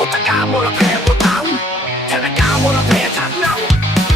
อุตกามลเพบุตังเทนกามลเพทันนัง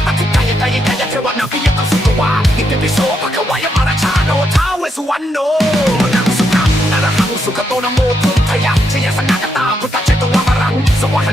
อธิกายกายกายเทวนาพิยตังสุขวาอิติปิโสภควายมาราชาโนท้าเวสุวรรณโนนังสุขังนรหังสุขโตนโมพุทธยะชยสนากตาพุทธเจตวามรังสวร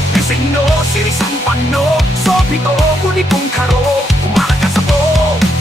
รุตโธสารีปุตโตจะทักขีเนนวันหันโยติทิภาคัสมิงโนสิริสังสุริโตวปพังกโรวิสิงโนสิริสัมปันโนโสภิโตมุนิปุงคโรกุมารกัสโป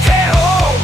เทโอ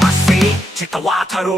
มัสสิจิตวาทโร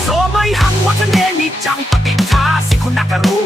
โสไม่หังวัฒเนนิจังปฏิทาสิคุณากรู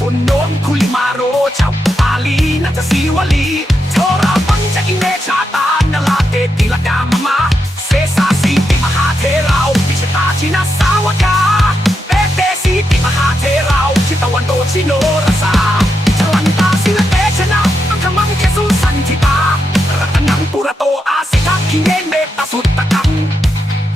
ปุณโนมคุลิมาโรชาวปาลีนัจสีวลีโทราปัญ